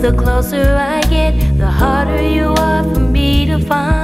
the closer I get, the harder you are for me to find.